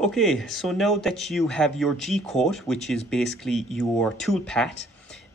Okay, so now that you have your G-code, which is basically your toolpath,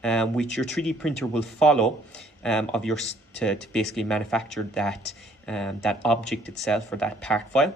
um, which your 3D printer will follow um, of your to, to basically manufacture that um, that object itself or that part file.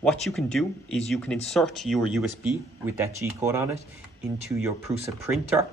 What you can do is you can insert your USB with that G code on it into your Prusa printer.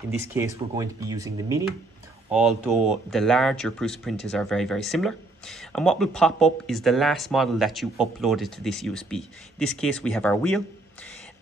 In this case, we're going to be using the Mini, although the larger Prusa printers are very, very similar. And what will pop up is the last model that you uploaded to this USB. In this case, we have our wheel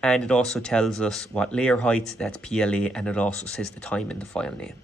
and it also tells us what layer height, that's PLA, and it also says the time in the file name.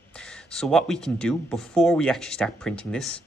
So what we can do before we actually start printing this,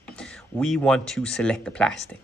we want to select the plastic.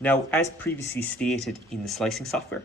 Now, as previously stated in the slicing software,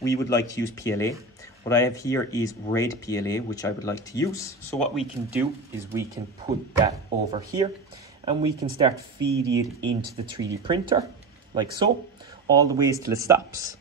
we would like to use PLA. What I have here is red PLA, which I would like to use. So what we can do is we can put that over here and we can start feeding it into the 3D printer, like so, all the ways till it stops.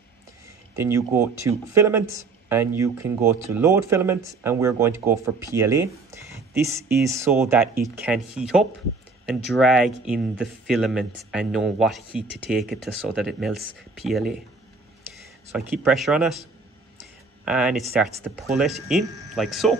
Then you go to filament and you can go to load filament and we're going to go for PLA. This is so that it can heat up and drag in the filament and know what heat to take it to so that it melts PLA. So I keep pressure on it and it starts to pull it in like so.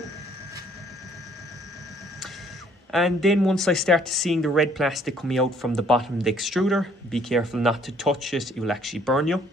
And then once I start seeing the red plastic coming out from the bottom of the extruder, be careful not to touch it, it will actually burn you.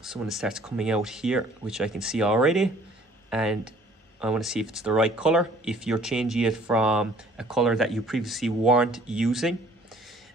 So when it starts coming out here, which I can see already, and I want to see if it's the right color. If you're changing it from a color that you previously weren't using,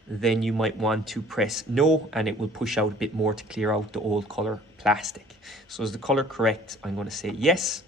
then you might want to press no and it will push out a bit more to clear out the old color plastic. So is the color correct? I'm going to say yes.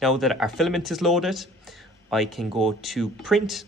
Now that our filament is loaded, I can go to print.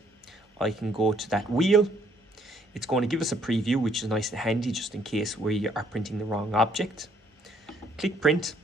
I can go to that wheel. It's going to give us a preview, which is nice and handy just in case we are printing the wrong object. Click print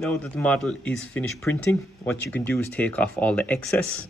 Now that the model is finished printing, what you can do is take off all the excess.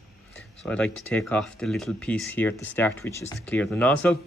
So I like to take off the little piece here at the start, which is to clear the nozzle.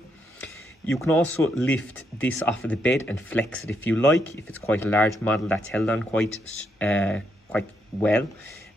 You can also lift this off of the bed and flex it if you like, if it's quite a large model that's held on quite, uh, quite well.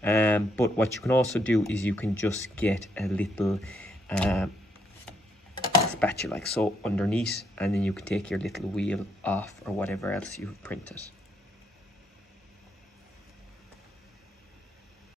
Um, but what you can also do is you can just get a little uh, spatula like so underneath and then you can take your little wheel off or whatever else you've printed.